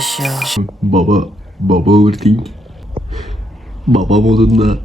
yaşıyor. Baba, baba overthink. Baba modunda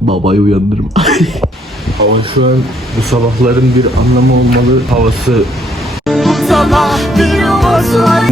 babayı uyandırma. Hava şu an bu sabahların bir anlamı olmalı. Havası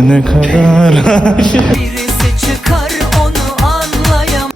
ne kadar Birisi çıkar onu anlayam.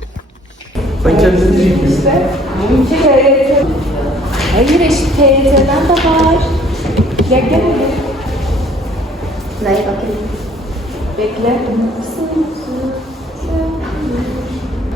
Ben kendisi değil miyim? Hayır eşit TYT'den de var. Gel gel hadi. Neye bakayım? Bekle.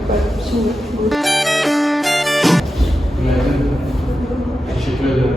Bak şimdi. Teşekkür ederim.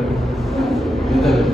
Ne demek?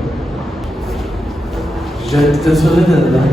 Rica ettikten sonra ne dedi lan?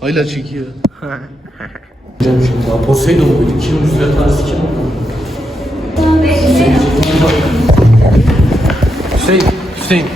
Hala çekiyor. Hocam şimdi daha Poseidon muydu? Kim Müsvet Tanrısı kim? Hüseyin. Hüseyin.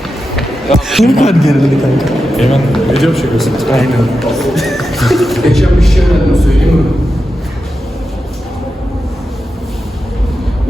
Kim var gerildi kanka? Hemen video mu çekiyorsun? Aynen. Geçen bir şey öğrendim söyleyeyim mi?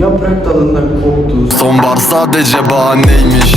Yaprak dalından koptu. Sonbahar sadece bahaneymiş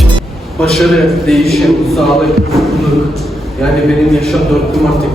Başarı, değişim, sağlık, mutluluk. Yani benim yaşam dörtlüm artık.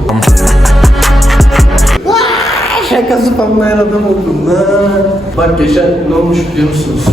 Şakası anlayan adam oldum lan. Bak geçen ne olmuş biliyor musunuz?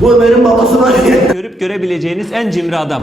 Bu Ömer'in babası var ya. görüp görebileceğiniz en cimri adam.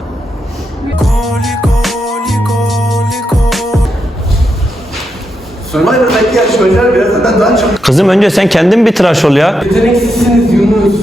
Survivor'daki yarışmacılar biraz senden daha çok Kızım önce sen kendin bir tıraş ol ya. yeteneksizsiniz Yunus.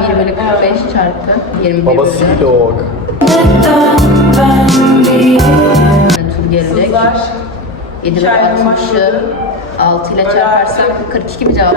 Bir bölü 45 çarpı 21 Babası yok. tur gelecek. 7 bölü 60'ı 6 ile çarparsam 42 mi cevap?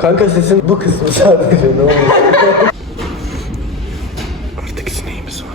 Kanka sesin bu kısmı sadece ne oluyor? Artık sineğimiz var.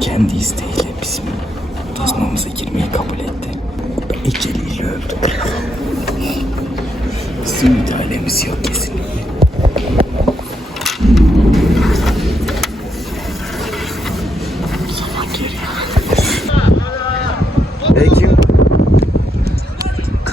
Kendi isteğiyle bizim tasmamıza girmeyi kabul etti. İlk eliyle öptü. Bizim müdahalemiz yok kesinlikle. Ekim.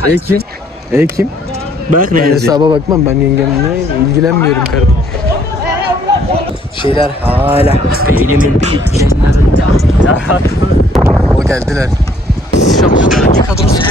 Ekim. Ekim. Bak Ben hesaba bakmam ben yengemle ilgilenmiyorum kardeşim. Şeyler hala beynimin bir O geldiler. Şampiyonlar Ligi kadrosu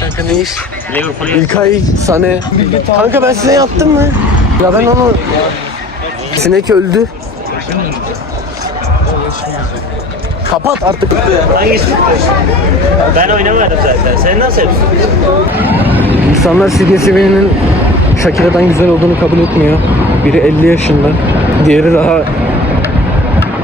kanka ne iş? İlkay, Sane. Kanka ben size yaptım mı? Ya ben onu... Sinek öldü. Kapat artık. Hangisi? Ben oynamadım zaten. Sen nasıl yapıyorsun? İnsanlar Sidney Sweeney'nin Shakira'dan güzel olduğunu kabul etmiyor. Biri 50 yaşında, diğeri daha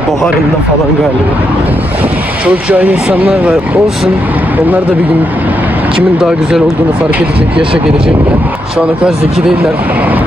baharında falan galiba. Çok cahil insanlar var. Olsun. Onlar da bir gün kimin daha güzel olduğunu fark edecek, yaşa gelecekler. Şu an o kadar zeki değiller.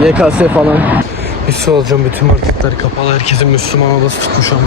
YKS falan. Üstü olacağım bütün marketler kapalı. Herkesin Müslüman odası tutmuş ama.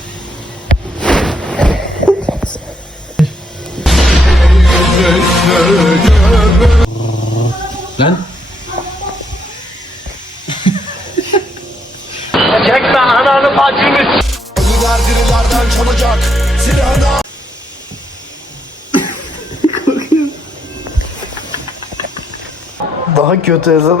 Daha kötü yazan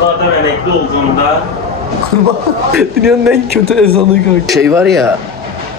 Bu adam emekli olduğunda kurban. Dünyanın en kötü ezanı kanka. Şey var ya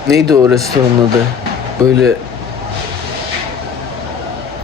neydi o restoranın adı? Böyle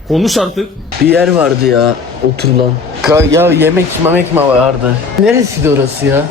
Konuş artık. bir yer vardı ya oturulan. Ka- ya yemek memek mi vardı? Neresiydi orası ya?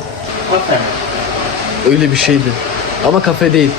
Öyle bir şeydi. Ama kafe değil.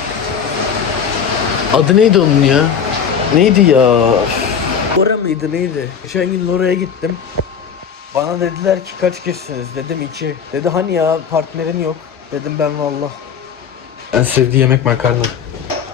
Adı neydi onun ya? Neydi ya? Lora mıydı neydi? Geçen gün Lora'ya gittim. Bana dediler ki kaç kişisiniz? Dedim iki. Dedi hani ya partnerin yok. Dedim ben valla. En sevdiği yemek makarna.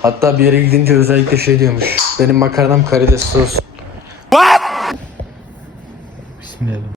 Hatta bir yere gidince özellikle şey diyormuş. Benim makarnam karides sos. What? Bismillah.